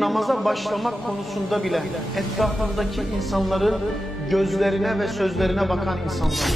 namaza başlamak konusunda bile etrafındaki insanların gözlerine ve sözlerine bakan insanlar.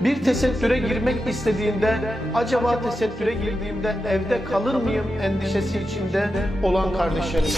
Bir tesettüre girmek istediğinde acaba tesettüre girdiğimde evde kalır mıyım endişesi içinde olan kardeşlerim.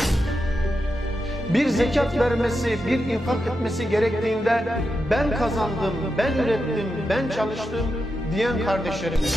Bir zekat vermesi, bir infak etmesi gerektiğinde ben kazandım, ben ürettim, ben çalıştım diyen kardeşlerimiz.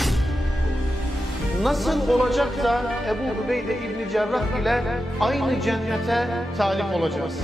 Nasıl olacak da Ebu Hubeyde İbni Cerrah ile aynı cennete talip olacağız?